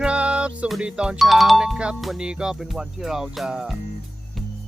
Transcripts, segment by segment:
ครับ สวัสดีตอนเช้านะครับ วันนี้ก็เป็นวันที่เราจะ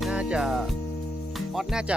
น่าจะออดน่าจะ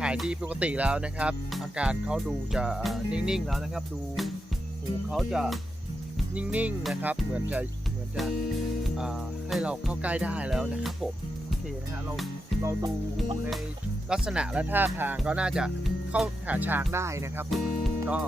หายดีปกติแล้วนะครับ อาการเขาดูจะนิ่งๆแล้วนะครับ ดูหูเขาจะนิ่งๆนะครับ เหมือนจะเหมือนจะให้เราเข้าใกล้ได้แล้วนะครับผมโอเคนะฮะเราเราดูในลักษณะและท่าทางก็น่าจะ เข้าหาช้างได้นะครับ ก็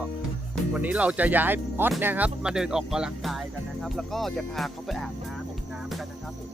วันนี้เราจะย้ายออสนะครับ มาเดินออกกำลังกายกันนะครับ แล้วก็จะพาเขาไปอาบน้ำอาบน้ำกันนะครับผม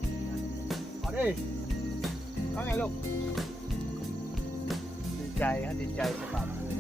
ขอดิว่าไงลูกดีใจฮะดีใจสบายเลย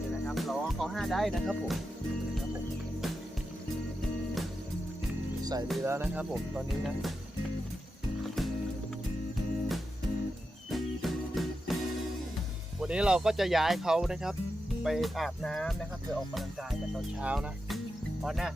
นี่นะครับเราเขาห้าได้นะครับผมใส่ดีแล้วนะครับผมตอนนี้นะ วันนี้เราก็จะย้ายเขานะครับ ไปอาบน้ำนะครับเพื่อออกกำลังกายกันตอนเช้านะพอนนะ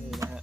นี่นะฮะ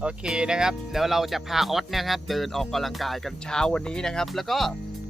โอเคนะครับเดี๋ยวเราจะพาออสนะครับ เดินออกกำลังกายกันเช้าวันนี้นะครับ แล้วก็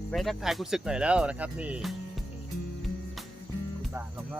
แวะทักทายคุณศึกหน่อยแล้วนะครับนี่คุณบาเราก็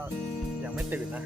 ยังไม่ตื่นนะ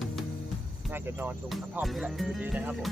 น่าจะนอนตรงกระท่อมนี่แหละคืนนี้นะครับผม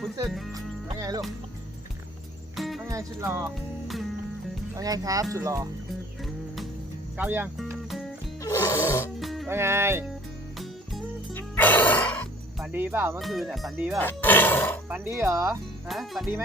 คุณศึกว่าไงลูกว่าไงชุดรอ ว่าไงครับ สุดหล่อเก้ายังว่าไงฝันดีเปล่าเมื่อคืนเนี่ยฝันดีเปล่าฝันดีเหรอฮะฝันดีไหม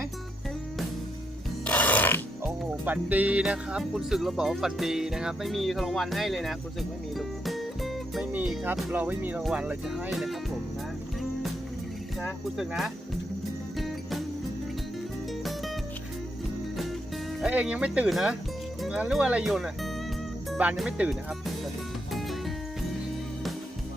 โอ้โหฝันดีนะครับ คุณศึกเราบอกว่าฝันดีนะครับ ไม่มีรางวัลให้เลยนะ คุณศึกไม่มีลูกไม่มีครับ เราไม่มีรางวัลอะไรจะให้นะครับผมนะนะคุณศึกนะ เอ้ยเองยังไม่ตื่นนะงั้นรู้อะไรโยน่ะบานยังไม่ตื่นนะครับ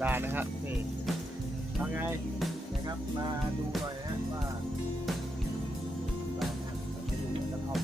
บานนะครับนี่ทำไงนะครับ มาดูหน่อยนะฮะว่าบานนะครับจะดูกระท่อม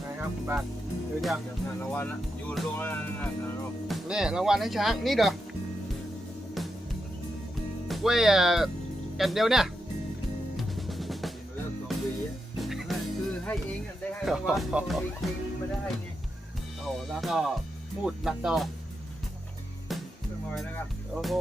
ไงครับคุณบานเดี๋ยวยังงานรางวัลละอยู่ลงแล้วนะงานรางวัลนี่รางวัลให้ช้างนี่เด้อเว้ยแกันเดียวเนี่ย องอะได้ให้ราไม่ได้ไงโอ้โหแล้วก็พูดหนักต่อเพิ่งมาไว้นะครับโอ้โห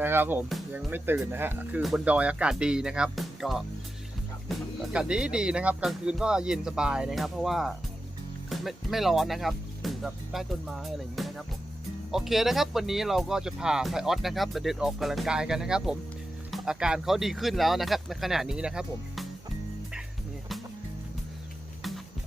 นะครับผมยังไม่ตื่นนะฮะคือบนดอยอากาศดีนะครับ ก็อากาศดีดีนะครับกลางคืนก็เย็นสบายนะครับ เพราะว่าไม่ไม่ร้อนนะครับอยู่กับใต้ต้นไม้อะไรอย่างนี้นะครับผมโอเคนะครับ วันนี้เราก็จะพาไพออสนะครับไปเดินออกกำลังกายกันนะครับ ผมอาการเขาดีขึ้นแล้วนะครับในขณะนี้นะครับผม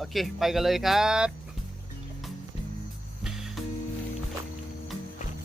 โอเค ไปกันเลยครับ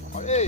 เอาดิ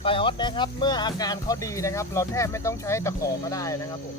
ไซออสนะครับ เมื่ออาการเขาดีนะครับ เราแทบไม่ต้องใช้ตะขอก็ได้นะครับผม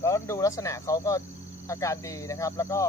แล้วดูลักษณะเขาก็อาการดีนะครับ แล้วก็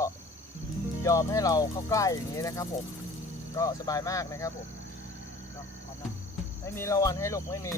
ยอมให้เราเข้าใกล้อย่างนี้นะครับผมก็สบายมากนะครับผมเนาะเอาเนาะ ไม่มีรางวัลให้ลูกไม่มี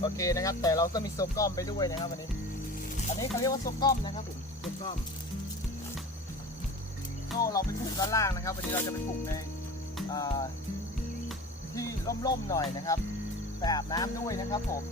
โอเคนะครับ แต่เราก็มีโซกล้อมไปด้วยนะครับวันนี้ อันนี้เขาเรียกว่าโซกล้อมนะครับผมโซกล้อมโซ่เราไปผูกด้านล่างนะครับ วันนี้เราจะไปผูกในอ่าที่ร่มๆหน่อยนะครับไปอาบน้ำด้วยนะครับผม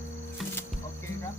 โอเคครับ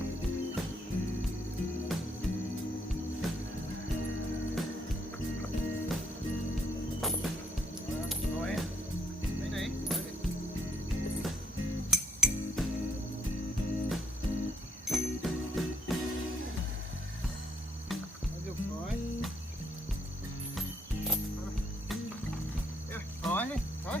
อยดิถอย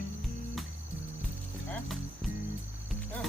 ฮะเออ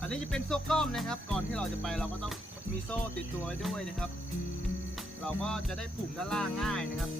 อันนี้จะเป็นโซ่กล้อมนะครับ ก่อนที่เราจะไปเราก็ต้องมีโซ่ติดตัวไว้ด้วยนะครับ เราก็จะได้ผูกด้านล่างง่ายนะครับ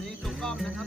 นี่โซ่กล้องนะครับ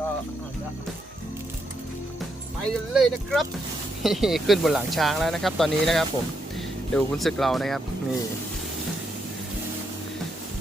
ก็อาจจะไปกันเลยนะครับ ขึ้นบนหลังช้างแล้วนะครับ ตอนนี้นะครับผมดูคุณศึกเรานะครับนี่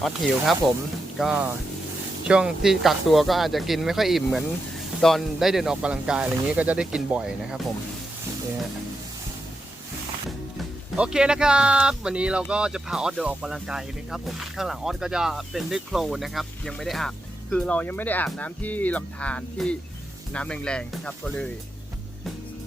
ออดหิวครับผมก็ช่วงที่กักตัวก็อาจจะกินไม่ค่อยอิ่มเหมือนตอนได้เดินออกกำลังกายอะไรอย่างนี้ก็จะได้กินบ่อยนะครับผมนี่ฮะโอเคนะครับ วันนี้เราก็จะพาออสเดินออกกำลังกายนะครับผมข้างหลังออสก็จะเป็นด้วยโคลนนะครับ ยังไม่ได้อาบ คือเรายังไม่ได้อาบน้ำที่ลำธารที่น้ำแรงๆนะครับ ก็เลย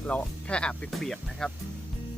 เราแค่อาบเปียกๆนะครับ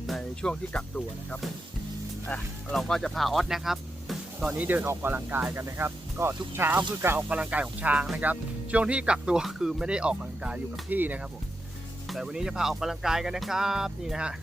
ในช่วงที่กักตัวนะครับอะเราก็จะพาออสนะครับ ตอนนี้เดินออกกำลังกายกันนะครับ ก็ทุกเช้าคือการออกกำลังกายของช้างนะครับ ช่วงที่กักตัวคือไม่ได้ออกกำลังกายอยู่กับที่นะครับผมแต่วันนี้จะพาออกกำลังกายกันนะครับนี่นะฮะ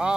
ก็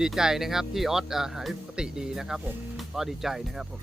ดีใจนะครับที่ออสหายปกติดีนะครับผม ก็ดีใจนะครับผม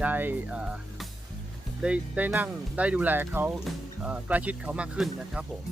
ได้ได้ได้นั่งได้ดูแลเขาใกล้ชิดเขามากขึ้นนะครับผม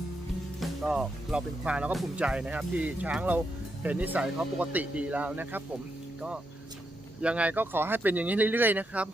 ก็เราเป็นควานเราก็ภูมิใจนะครับ ที่ช้างเราเห็นนิสัยเขาปกติดีแล้วนะครับ ผมก็ยังไงก็ขอให้เป็นอย่างนี้เรื่อย ๆ นะครับ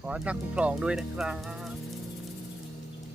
ขอให้รักคุ้มครองด้วยนะครับ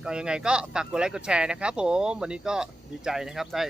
ก็ยังไงก็ฝากกดไลค์กดแชร์นะครับ ผมวันนี้ก็ดีใจนะครับได้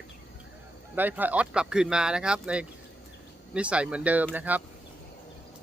ได้พลายออสกลับคืนมานะครับ ในนิสัยเหมือนเดิมนะครับ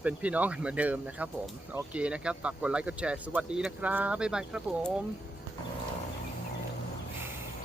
เป็นพี่น้องกันเหมือนเดิมนะครับผม โอเคนะครับ ฝากกดไลค์กดแชร์ สวัสดีนะครับ บ๊ายบายครับผม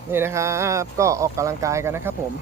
นี่นะครับ ก็ออกกำลังกายกันนะครับผม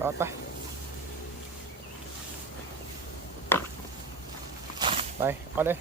รอดไป ไปเอาเลย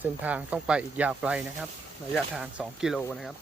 เส้นทางต้องไปอีกยาวไกลนะครับ ระยะทาง 2 กิโลนะครับ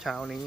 เช้านี้